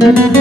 Música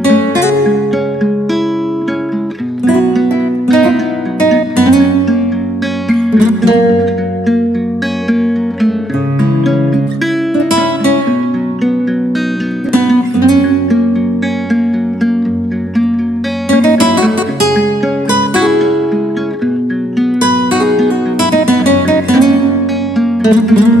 Mm-hmm.